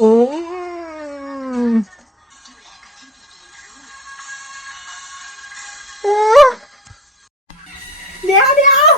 อืมเดี๋ยวเดี๋ยว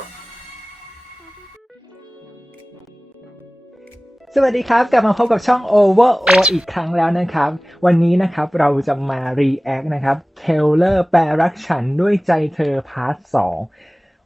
สวัสดีครับ กลับมาพบกับช่อง Over O อีกครั้งแล้วนะครับ วันนี้นะครับเราจะมา react นะครับ t a y l o r แปลรักฉันด้วยใจเธอพาร์ทสอง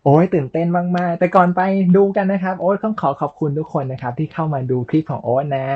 โอ้ยตื่นเต้นมาก ๆ แต่ก่อนไปดูกันนะครับ โอ๊ตต้องขอขอบคุณทุกคนนะครับ ที่เข้ามาดูคลิปของโอ๊ตนะ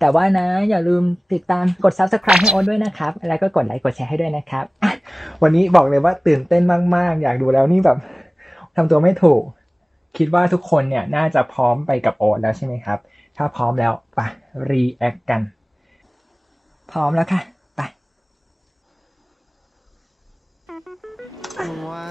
แต่ว่านะอย่าลืมติดตามกด subscribe ให้โอ๊ตด้วยนะครับ แล้วก็กดไลค์กดแชร์ให้ด้วยนะครับ วันนี้บอกเลยว่าตื่นเต้นมาก ๆ อยากดูแล้วนี่แบบทำตัวไม่ถูก คิดว่าทุกคนเนี่ยน่าจะพร้อมไปกับโอ๊ตแล้วใช่ไหมครับ ถ้าพร้อมแล้วไป react กัน พร้อมแล้วค่ะไปว่า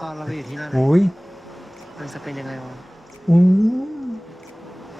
ตอนเราไปอยู่ที่นั่นอุ้ยมันจะเป็นยังไงวะอู้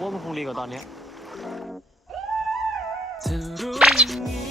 ว่ามันคงดีกว่าตอนเนี้ย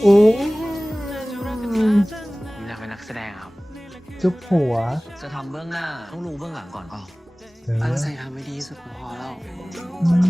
อู้ผมอยากเป็นนักแสดงครับ จุ๊บหัวจะทำเบื้องหน้าต้องรู้เบื้องหลังก่อนเปล่าเออตั้งใจทำให้ดีที่สุดก็พอแล้ว อืม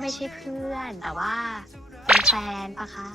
ไม่ใช่เพื่อน แต่ว่า เป็นแฟนปะคะ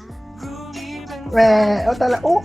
แหวเอาแต่ละโอ้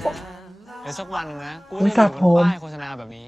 เดี๋ยวสักวันหนึ่งนะ กูอุ๊ยจะสระอยู่ผบมนป้ายโฆษณาแบบนี้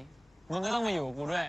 มึงก็ต้องมาอยู่กับกูด้วย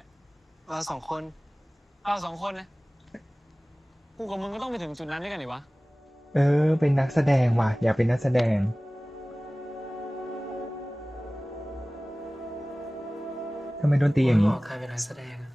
เราสองคน เราสองคนนะ กูกับมึงก็ต้องไปถึงจุดนั้นด้วยกันดิวะ เออ เป็นนักแสดงว่ะ อยากเป็นนักแสดง ทำไมดนตรีอย่างนี้นี้ ใครเป็นนักแสดงอะ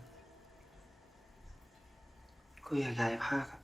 กูอยากย้ายภาคอะ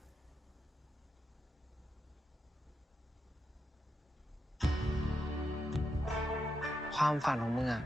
ความฝันของมึงอะ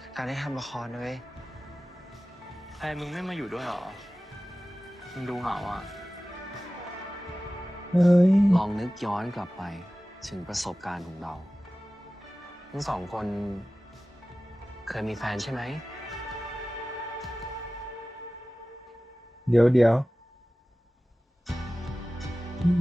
คือการได้ทำละครนะเว้ยแฟนมึงไม่มาอยู่ด้วยหรอ มึงดูเหงาอะ เฮ้ย ลองนึกย้อนกลับไปถึงประสบการณ์ของเรา ทั้งสองคน เคยมีแฟนใช่ไหม เดี๋ยวเดี๋ยว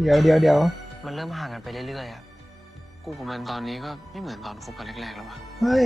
เดี๋ยวเดี๋ยวเดี๋ยวมันเริ่มห่างกันไปเรื่อยๆอะ กูกับมันตอนนี้ก็ไม่เหมือนตอนคบกันแรกๆแล้ววะเฮ้ย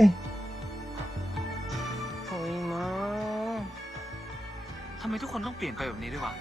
โอ้ยมาทำไมทุกคนต้องเปลี่ยนไปแบบนี้ด้วยวะ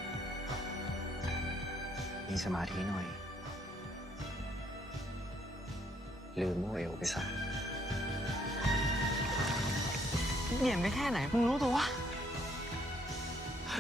มีสมาธิหน่อย ลืมโมเอลไปซะเปลี่ยนไปแค่ไหนมึงรู้ตัววะ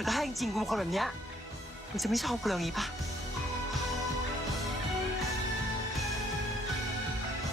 แล้วถ้าจริงๆกูเป็นคนแบบเนี้ยมึงจะไม่ชอบกูแล้วงี้ปะ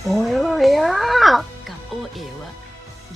โอ้ยอะไรอะกับโอเอ๋วอะ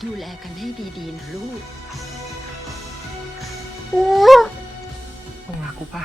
ดูแลกันให้ดีๆนะลูกโอ้มึงรักกูปะ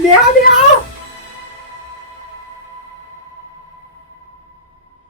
เดี๋ยวเดี๋ยว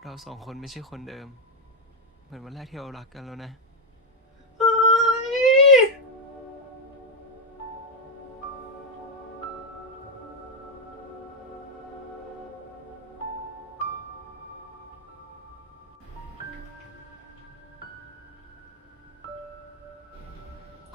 เราสองคนไม่ใช่คนเดิม เหมือนวันแรกที่เรารักกันแล้วนะ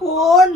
คุณ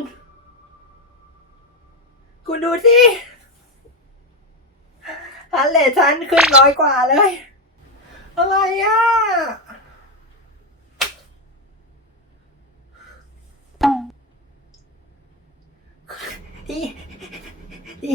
คุณดูสิฮันเลทฉันขึ้นร้อยกว่าเลย อะไรอะ ที่ที่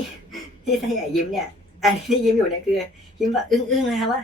ที่สยายยิ้มเนี่ย อันที่ยิ้มอยู่เนี่ยคือ ยิ้มแบบอึ้งๆเลยครับว่า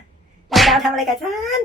ดาวทำอะไรกับฉัน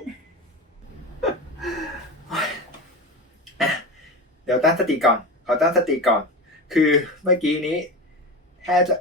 เดี๋ยวตั้งสติก่อน ขอตั้งสติก่อน คือเมื่อกี้นี้แทบจะ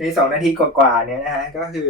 ในสองนาทีกว่าๆเนี่ยนะฮะก็คือ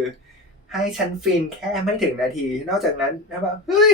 ให้ฉันฟินแค่ไม่ถึงนาที นอกจากนั้นนะแบบเฮ้ย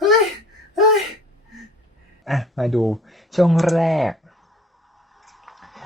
เฮ้ยเฮ้ยอะมาดูช่วงแรก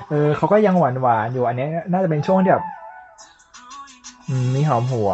เออเขาก็ยังหวานหวานๆอยู่อันนี้น่าจะเป็นช่วงที่แบบมีหอมหัว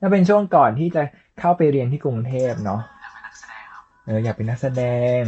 น่าเป็นช่วงก่อนที่จะเข้าไปเรียนที่กรุงเทพเนาะเป็นนักแสดงครับเอออยากเป็นนักแสดง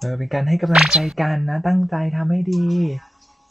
เออเป็นการให้กำลังใจกันนะ ตั้งใจทำให้ดี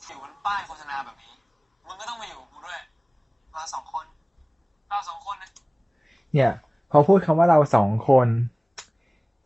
อยู่บนป้ายโฆษณาแบบนี้ มึงก็ต้องมาอยู่กับกูด้วย เราสองคน เราสองคนนะเนี่ย พอพูดคำว่าเราสองคน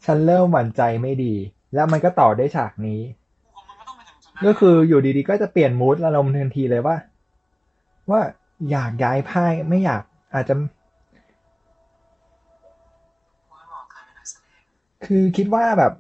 ฉันเริ่มหวั่นใจไม่ดี แล้วมันก็ต่อได้วยฉากนี้ กูกับมึงก็ต้องไปถึงจุดนั้นก็คืออยู่ดีๆ ก็จะเปลี่ยนมูดอารมณ์ทันทีเลยว่า ว่าอยากย้ายพ่ายไม่อยาก อาจจะคือคิดว่าแบบ โ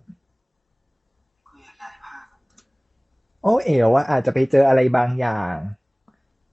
อ้เอ๋วอะอาจจะไปเจออะไรบางอย่าง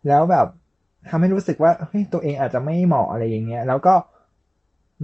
แล้วแบบทำให้รู้สึกว่าเฮ้ยตัวเองอาจจะไม่เหมาะอะไรอย่างเงี้ย แล้วก็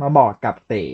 มาบอกกับเต๋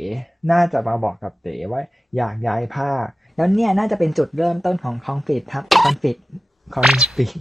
น่าจะมาบอกกับเต๋ว่าอยากย้ายภาค แล้วเนี่ยน่าจะเป็นจุดเริ่มต้นของคอนฟ lict ครับคอนฟ lict คอนฟ lict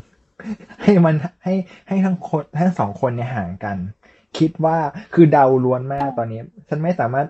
ให้มันให้ให้ทั้งคนทั้งสองคนเนี่ยห่างกัน คิดว่าคือเดาล้วนมากตอนนี้ ฉันไม่สามารถ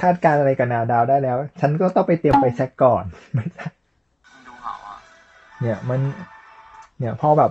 คาดการณ์อะไรกับนาดาวได้แล้ว ฉันก็ต้องไปเตรียมไปแซกก่อนไม่ใช่ เนี่ยมันเนี่ยพอแบบ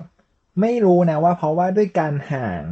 ไม่รู้นะว่า เพราะว่าด้วยการห่าง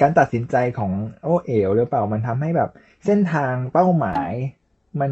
การตัดสินใจของโอเอ๋วหรือเปล่ามันทำให้แบบเส้นทางเป้าหมาย มัน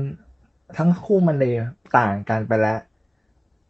ทั้งคู่มันเลยต่างกันไปแล้ว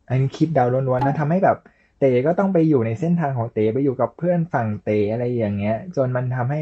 อันนี้คิดเดาล้วนๆนะทำให้แบบเต๋ก็ต้องไปอยู่ในเส้นทางของเต๋ไปอยู่กับเพื่อนฝั่งเต๋อะไรอย่างเงี้ย จนมันทำให้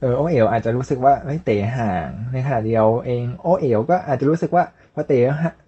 เออโอเอ๋วอาจจะรู้สึกว่าเฮ้ยเต๋ห่างในขณะเดียวเองโอเอ๋วก็อาจจะรู้สึกว่าพอเต๋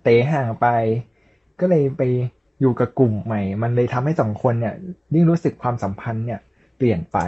เต๋ห่างไป ก็เลยไป อยู่กับกลุ่มใหม่ มันเลยทำให้สองคนเนี่ยยิ่งรู้สึกความสัมพันธ์เนี่ยเปลี่ยนไป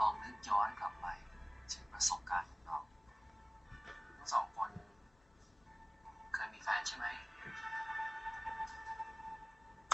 ลองนึกย้อนกลับไปถึงประสบการณ์ของเราทั้งสองคนเคยมีแฟนใช่ไหม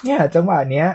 เนี่ย จังหวะเนี้ย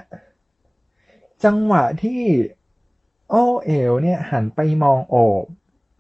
จังหวะที่โอเอ๋วเนี่ยหันไปมองโอบ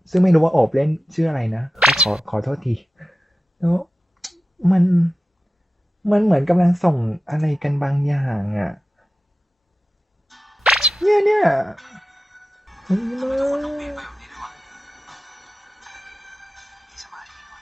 ซึ่งไม่รู้ว่าโอบเล่นชื่ออะไรนะขอขอโทษทีแล้วมัน มันเหมือนกำลังส่งอะไรกันบางอย่างอะ่ะ เนี่ยเนี่ยเฮ้ยมากแบบนี้ด้วยวะมีสมาธิหน่อ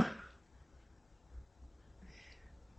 ม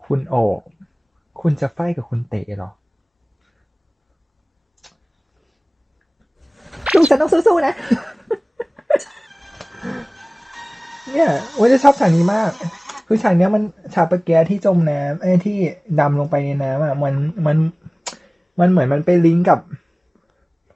คุณโอบคุณจะไฟกับคุณเต๋หรอ ลูกฉันต้องสู้ๆนะ เนี่ยว่าจะชอบฉากนี้มาก คือฉากเนี้ยมันฉากปะแกียที่จมน้ำไอ้ที่ดำลงไปในน้ำอะมันมันมันเหมือนมันไปลิงก์กับ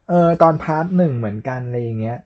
เออตอนพาร์ทหนึ่งเหมือนกันอะไรอย่างเงี้ย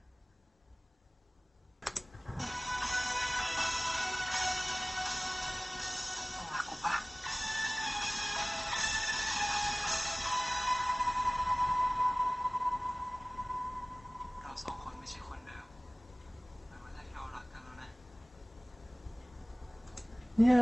เนี่ย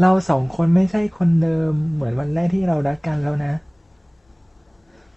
เราสองคนไม่ใช่คนเดิม เหมือนวันแรกที่เรารักกันแล้วนะ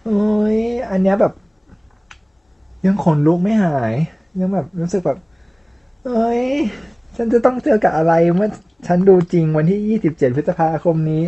โอ้ยอันเนี้ยแบบ ยังขนลุกไม่หาย ยังแบบรู้สึกแบบ เอ้ย ฉันจะต้องเจอกับอะไรเมื่อฉันดูจริงวันที่27พฤษภาคมนี้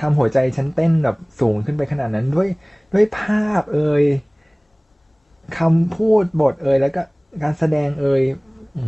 ทำหัวใจฉันเต้นแบบสูงขึ้นไปขนาดนั้นด้วย ด้วยภาพเอ่ยคำพูดบทเอ่ยแล้วก็การแสดงเอ่ยโอ้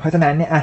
เพราะฉะนั้นเนี่ยอะ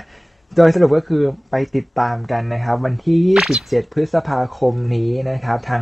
โดยสรุปก็คือไปติดตามกันนะครับ วันที่ 27 พฤษภาคมนี้นะครับ ทาง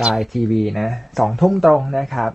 Line TV นะสองทุ่มตรงนะครับ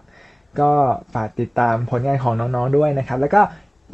ก็ฝากติดตามผลงานของน้องๆด้วยนะครับ แล้วก็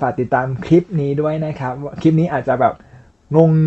ฝากติดตามคลิปนี้ด้วยนะครับ คลิปนี้อาจจะแบบ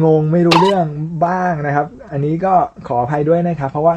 งงๆไม่รู้เรื่องบ้างนะครับ อันนี้ก็ขออภัยด้วยนะครับ เพราะว่า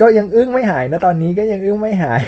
ก็ยังอึ้งไม่หายนะตอนนี้ก็ยังอึ้งไม่หาย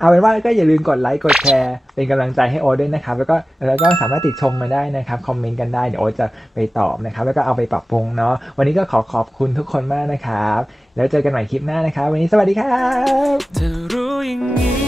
เอาเป็นว่าก็อย่าลืมกดไลค์กดแชร์ เป็นกำลังใจให้โอ๊ตด้วยนะครับ แล้วก็แล้วก็สามารถติดชมมาได้นะครับคอมเมนต์กันได้เดี๋ยวโอ๊ตจะไปตอบนะครับ แล้วก็เอาไปปรับปรุงเนาะวันนี้ก็ขอขอบคุณทุกคนมากนะครับ แล้วเจอกันใหม่คลิปหน้านะครับ วันนี้สวัสดีครับเธอรู้อย่างนี้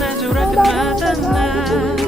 น่าจะรักกันมาตั้งนาน